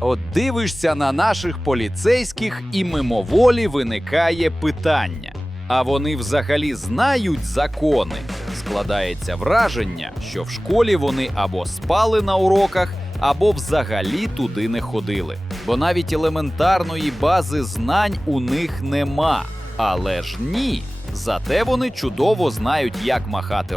От дивишся на наших поліцейських, і мимоволі виникає питання: а вони взагалі знають закони? Складається враження, що в школі вони або спали на уроках, або взагалі туди не ходили. Бо навіть елементарної бази знань у них нема. Але ж ні. Зате вони чудово знають, як махати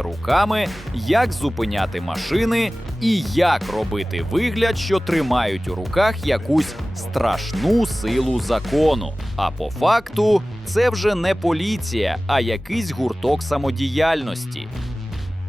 руками, як зупиняти машини і як робити вигляд, що тримають у руках якусь страшну силу закону. А по факту це вже не поліція, а якийсь гурток самодіяльності.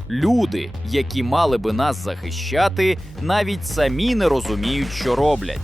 Люди, які мали би нас захищати, навіть самі не розуміють, що роблять.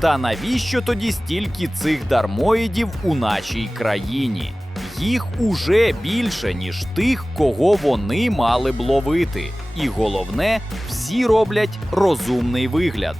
Та навіщо тоді стільки цих дармоїдів у нашій країні? Їх уже більше, ніж тих, кого вони мали б ловити. І головне, всі роблять розумний вигляд.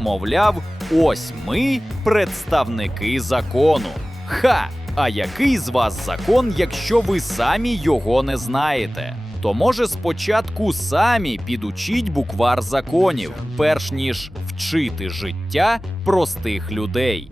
Мовляв, ось ми представники закону. Ха! А який з вас закон, якщо ви самі його не знаєте? То може спочатку самі підучіть буквар законів, перш ніж вчити життя простих людей.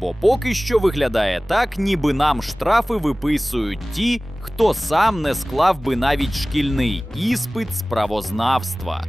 Бо поки що виглядає так, ніби нам штрафи виписують ті, хто сам не склав би навіть шкільний іспит з правознавства.